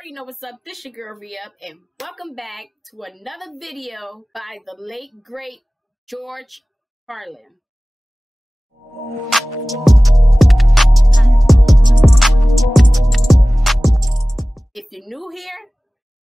already know what's up. This your girl Ri-Up, and welcome back to another video by the late great George Carlin. If you're new here,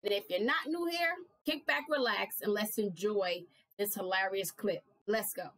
and if you're not new here, kick back, relax, and let's enjoy this hilarious clip. Let's go.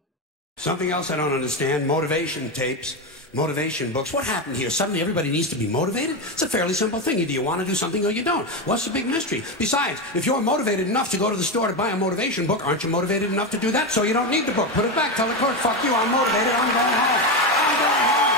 Something else I don't understand motivation tapes, motivation books. What happened here? Suddenly everybody needs to be motivated? It's a fairly simple thing. Either you want to do something or you don't. What's the big mystery? Besides, if you're motivated enough to go to the store to buy a motivation book, aren't you motivated enough to do that? So you don't need the book. Put it back. Tell the clerk, fuck you, I'm motivated, I'm going home. I'm going home.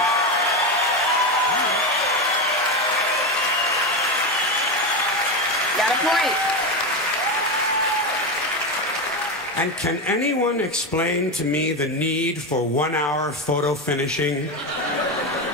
Got a point. And can anyone explain to me the need for one hour photo finishing?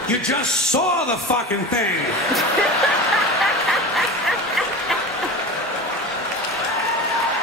You just saw the fucking thing.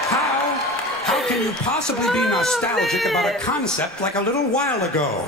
How, how can you possibly be nostalgic about a concept like a little while ago?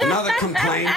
Another complaint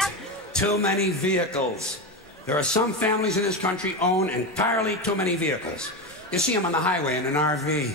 too many vehicles. There are some families in this country own entirely too many vehicles. You see them on the highway in an RV.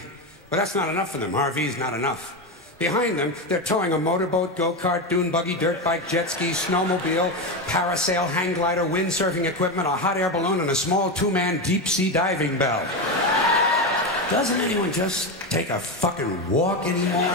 But that's not enough for them. RV's not enough. Behind them, they're towing a motorboat, go-kart, dune buggy, dirt bike, jet ski, snowmobile, parasail, hang glider, windsurfing equipment, a hot air balloon, and a small two-man deep-sea diving bell. Doesn't anyone just take a fucking walk anymore?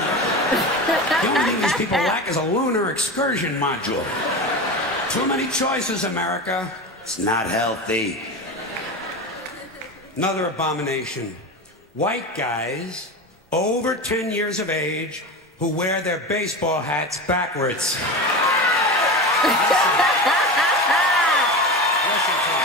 the only thing these people lack is a lunar excursion module. Too many choices, America. It's not healthy. Another abomination. White guys over 10 years of age who wear their baseball hats backwards. Listen to.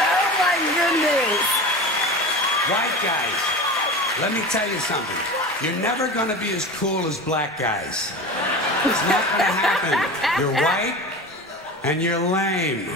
Oh my goodness. White guys, let me tell you something. You're never going to be as cool as black guys. It's not going to happen. You're white and you're lame.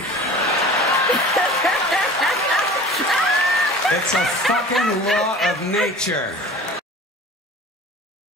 It's a fucking law of nature.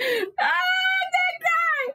Ah, that guy!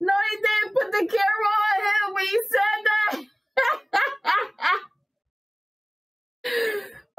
No, they didn't put the camera on him when he said that.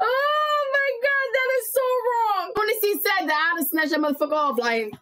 oh my god, that is so wrong. When he said that, I'd have snatched that motherfucker off. Like,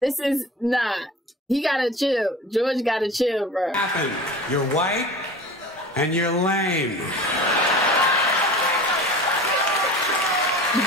this is not. He gotta chill. George gotta chill, bro. Happen. You're white and you're lame.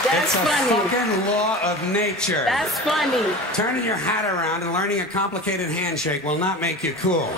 That's it's a funny. fucking law of nature. That's funny. Turning your hat around and learning a complicated handshake will not make you cool.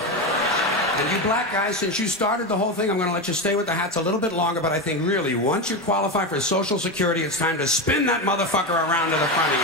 And you black guys, since you started the whole thing, I'm going to let you stay with the hats a little bit longer, but I think really, once you qualify for Social Security, it's time to spin that motherfucker around to the front of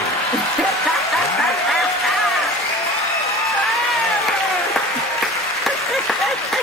you.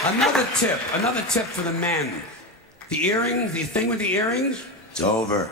Another tip, another tip for the men. The earring, the thing with the earrings, it's over.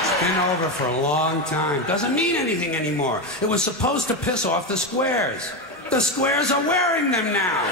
It's been over for a long time. Doesn't mean anything anymore. It was supposed to piss off the squares. The squares are wearing them now.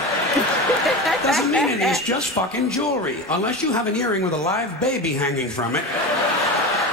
Doesn't mean anything. It's just fucking jewelry. Unless you have an earring with a live baby hanging from it.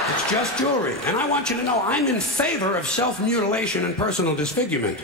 It's just jewelry. And I want you to know I'm in favor of self mutilation and personal disfigurement.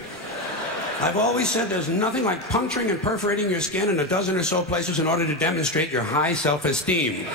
I've always said there's nothing like puncturing and perforating your skin in a dozen or so places in order to demonstrate your high self esteem.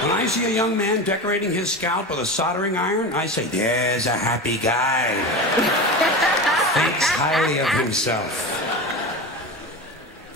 When I see a young man decorating his scalp with a soldering iron, I say, there's a happy guy. Thinks highly of himself.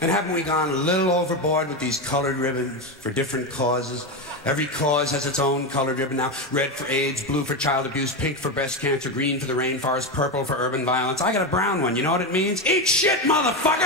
And haven't we gone a little overboard with these colored ribbons for different causes? Every cause has its own color driven now. Red for AIDS, blue for child abuse, pink for breast cancer, green for the rainforest, purple for urban violence. I got a brown one. You know what it means? Eat shit, motherfucker!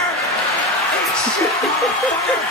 Eat shit, motherfucker!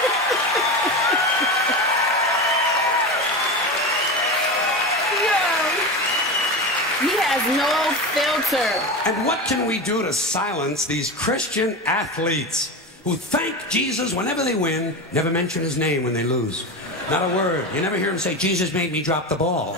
He has no filter. And what can we do to silence these Christian athletes who thank Jesus whenever they win, never mention his name when they lose? Not a word. You never hear them say, Jesus made me drop the ball.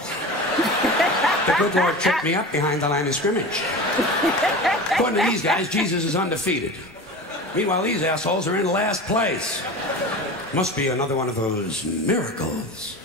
the good Lord tripped me up behind the line of scrimmage. According to these guys, Jesus is undefeated. Meanwhile, these assholes are in last place. Must be another one of those miracles.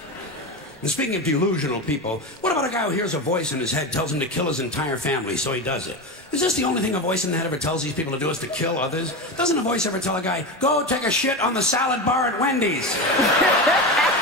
And speaking of delusional people, what about a guy who hears a voice in his head tells him to kill his entire family, so he does it? Is this the only thing a voice in the head ever tells these people to do is to kill others? Doesn't a voice ever tell a guy, go take a shit on the salad bar at Wendy's?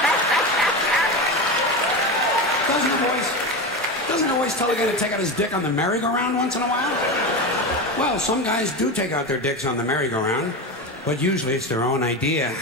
doesn't a voice doesn't a voice tell a guy to take out his dick on the merry-go-round once in a while? Well, some guys do take out their dicks on the merry-go-round, but usually it's their own idea.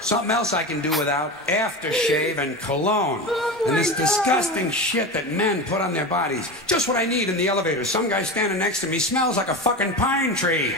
Something else I can do without aftershave and cologne. Oh and this God. disgusting shit that men put on their bodies. Just what I need in the elevator. Some guy standing next to me smells like a fucking pine tree.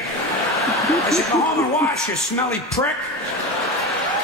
I said, go home and wash, you smelly prick.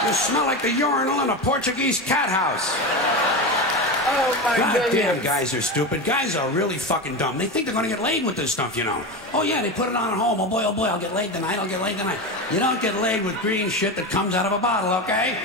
You smell like the urinal in a Portuguese cat house. Oh my God damn, guys are stupid. Guys are really fucking dumb. They think they're gonna get laid with this stuff, you know. Oh yeah, they put it on at home. Oh boy, oh boy, I'll get laid tonight. I'll get laid tonight. You don't get laid with green shit that comes out of a bottle, okay?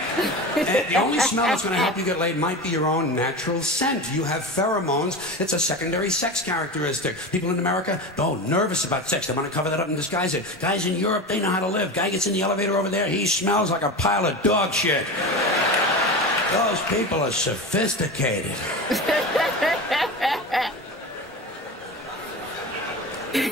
And the only smell that's gonna help you get laid might be your own natural scent. You have pheromones. It's a secondary sex characteristic. People in America, oh, nervous about sex. They want to cover that up and disguise it. Guys in Europe, they know how to live. Guy gets in the elevator over there, he smells like a pile of dog shit. Those people are sophisticated.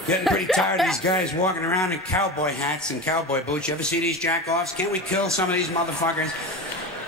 Getting pretty tired of these guys walking around in cowboy hats and cowboy boots. You ever see these jack-offs? Can't we kill some of these motherfuckers?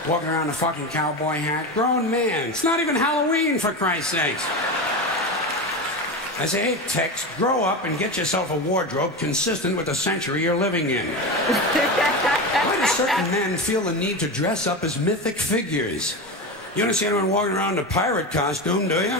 Walking around in a fucking cowboy hat. Grown man. It's not even Halloween, for Christ's sakes. I say, hey, Tex, grow up and get yourself a wardrobe consistent with the century you're living in. Certain men feel the need to dress up as mythic figures? You don't see anyone walking around in a pirate costume, do you?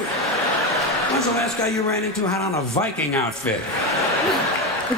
When's the last guy you ran into had on a Viking outfit?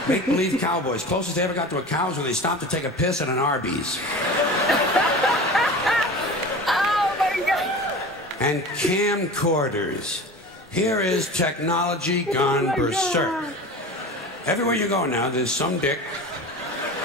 Make believe cowboys. Closest they ever got to a cow is when they stopped to take a piss at an Arby's. Oh my god. And camcorders. Here is technology oh, gone my berserk. God. Everywhere you go now, there's some dick,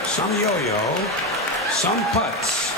some yo-yo, some putz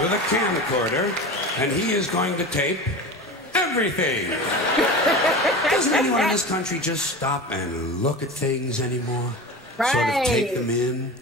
with a camcorder, and he is going to tape everything. Doesn't anyone in this country just stop and look at things anymore? Sort of take them in,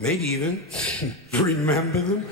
maybe even remember them?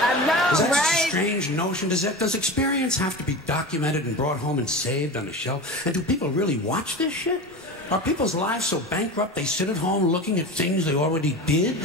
I know, Is that just a strange notion? Does that does experience have to be documented and brought home and saved on a shelf? And do people really watch this shit? Are people's lives so bankrupt they sit at home looking at things they already did?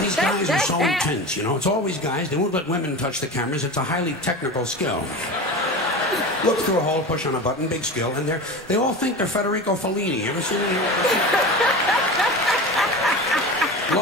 These guys are so intense, you know. It's always guys. They won't let women touch the cameras. It's a highly technical skill. Look through a hole, push on a button, big skill, and they're they all think they're Federico Fellini. You ever seen it?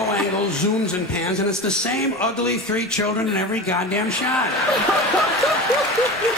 Low angles, zooms and pans, and it's the same ugly three children in every goddamn shot.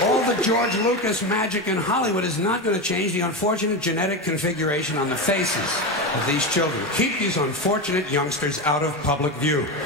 All the George Lucas magic in Hollywood is not going to change the unfortunate genetic configuration on the faces of these children. Keep these unfortunate youngsters out of public view.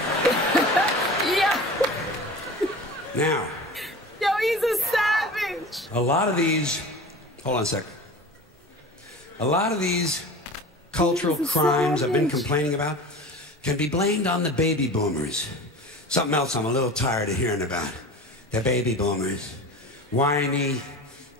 Yeah. Now, Yo, he's a savage. a lot of these, hold on a sec. A lot of these cultural crimes I've been complaining about can be blamed on the baby boomers. Something else I'm a little tired of hearing about. The baby boomers. Whiny,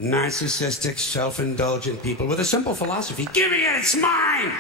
narcissistic, self-indulgent people with a simple philosophy. Give me it, it's mine!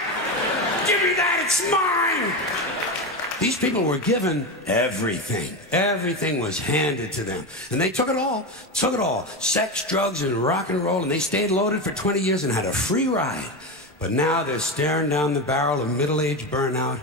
Give me that, it's mine! These people were given everything. Everything was handed to them. And they took it all. Took it all. Sex, drugs, and rock and roll. And they stayed loaded for 20 years and had a free ride. But now they're staring down the barrel of middle-aged burnout.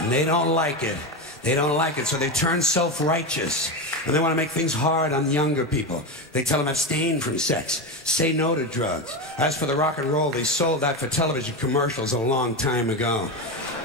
And they don't like it. They don't like it. So they turn self-righteous. And they want to make things hard on younger people. They tell them abstain from sex. Say no to drugs. As for the rock and roll, they sold that for television commercials a long time ago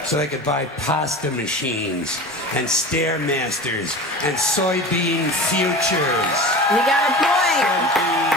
so they could buy pasta machines and stairmasters and soybean futures. You got a point. Soybean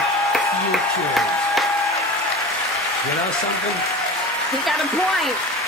futures. You know something? He got a point.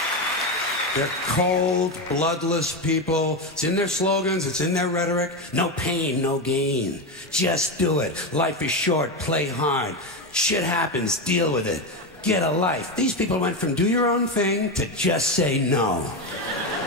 They're cold, bloodless people. It's in their slogans, it's in their rhetoric. No pain, no gain. Just do it. Life is short, play hard. Shit happens, deal with it. Get a life. These people went from do your own thing to just say no.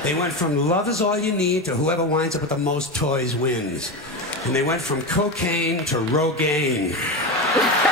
They went from love is all you need to whoever winds up with the most toys wins. And they went from cocaine to Rogaine.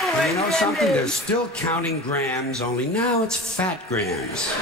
Oh my And you know god. Something? They're still counting grams, only now it's fat grams.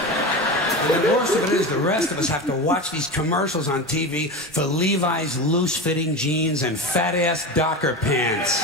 And the worst of it is the rest of us have to watch these commercials on TV for Levi's loose-fitting jeans and fat-ass Docker pants.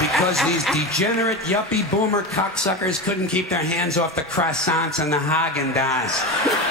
Because these degenerate yuppie boomer cocksuckers couldn't keep their hands off the croissants and the Haagen-Dazs.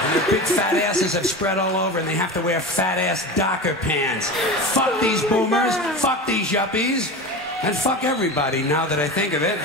And their big fat asses have spread all over and they have to wear fat-ass Docker pants. Fuck these boomers, fuck these yuppies, and fuck everybody now that I think of it.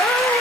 Oh,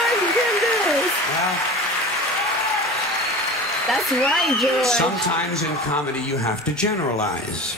That's right, George. Sometimes in comedy you have to generalize.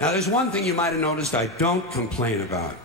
Now, there's one thing you might have noticed I don't complain about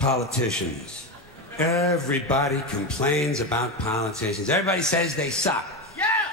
politicians. Everybody complains about politicians. Everybody says they suck.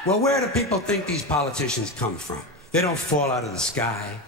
Well, where do people think these politicians come from? They don't fall out of the sky.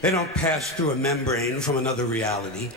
They don't pass through a membrane from another reality.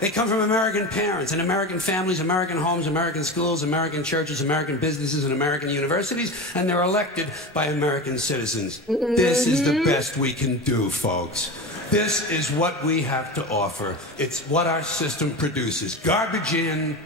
They come from American parents and American families, American homes, American schools, American churches, American businesses, and American universities, and they're elected by American citizens. This is the mm-hmm. best we can do, folks. This is what we have to offer. It's what our system produces. Garbage in,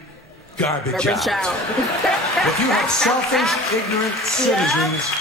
garbage, Garbage out. out. If you have selfish, ignorant citizens,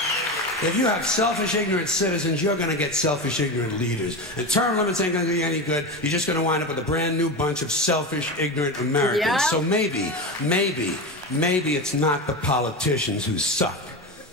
if you have selfish, ignorant citizens, you're going to get selfish, ignorant leaders. And term limits ain't going to do you any good. You're just going to wind up with a brand new bunch of selfish, ignorant Americans. So maybe, maybe, maybe it's not the politicians who suck.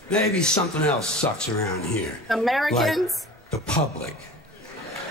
Maybe something else sucks around here. Americans? Like the public.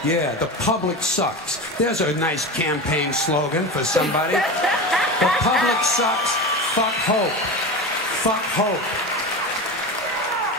Yeah, the public sucks. There's a nice campaign slogan for somebody. the public sucks. Fuck hope. Fuck hope.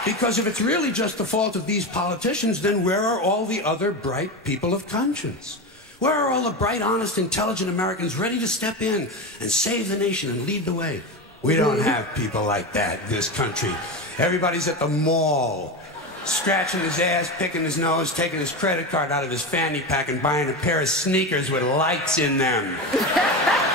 Because if it's really just the fault of these politicians, then where are all the other bright people of conscience? Where are all the bright, honest, intelligent Americans ready to step in and save the nation and lead the way? We don't hmm? have people like that in this country. Everybody's at the mall, scratching his ass, picking his nose, taking his credit card out of his fanny pack and buying a pair of sneakers with lights in them.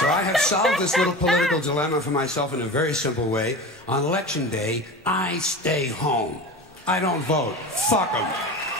So I have solved this little political dilemma for myself in a very simple way. On election day, I stay home. I don't vote. Fuck them.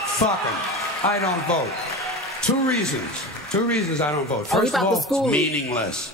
Fuck them. I don't vote. Two reasons. Two reasons I don't vote. First of all, it's meaningless.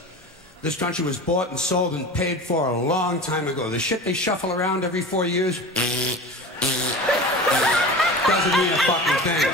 This country was bought and sold and paid for a long time ago. The shit they shuffle around every four years doesn't mean a fucking thing.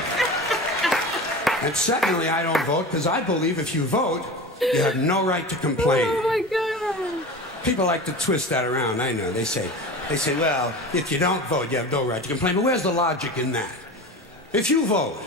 And secondly, I don't vote because I believe if you vote, you have no right to complain. Oh my God. People like to twist that around. I know. They say, they say, well, if you don't vote, you have no right to complain. But where's the logic in that? If you vote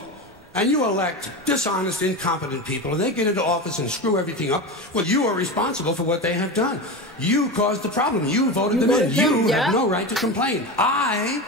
and you elect dishonest, incompetent people, and they get into office and screw everything up, well, you are responsible for what they have done. You caused the problem. You voted You them in. them, You yeah. have no right to complain. I,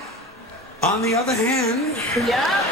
on the other hand, Yeah.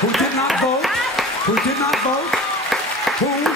who did not vote, who did not vote, who,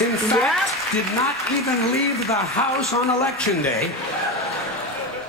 in fact, did not even leave the house on election day,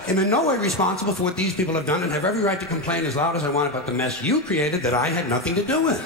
am in no way responsible for what these people have done and have every right to complain as loud as I want about the mess you created that I had nothing to do with.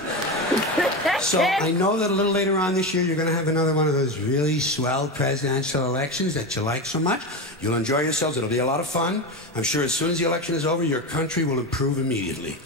So I know that a little later on this year, you're going to have another one of those really swell presidential elections that you like so much. You'll enjoy yourselves. It'll be a lot of fun. I'm sure as soon as the election is over, your country will improve immediately.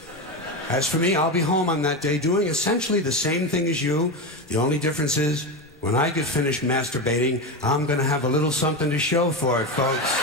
As for me, I'll be home on that day doing essentially the same thing as you. The only difference is, when I get finished masturbating, I'm going to have a little something to show for it, folks.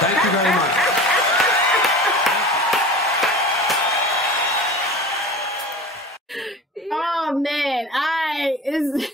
Thank you very much. Oh man, I is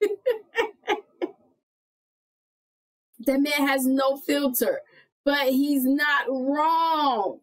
that man has no filter, but he's not wrong.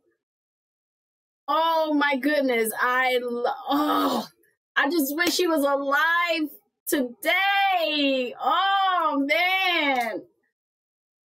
Oh my goodness, I oh, I just wish he was alive today. Oh man.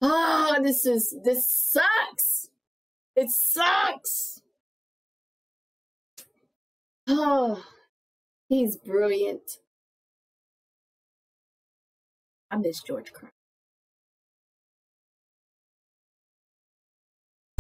Oh, this is this sucks. It sucks. Oh. He's brilliant. I miss George Carlin.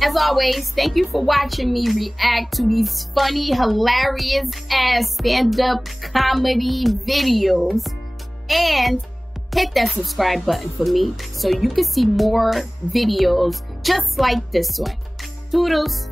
As always, thank you for watching me react to these funny, hilarious ass stand up comedy videos. And hit that subscribe button for me so you can see more videos just like this one. Toodles.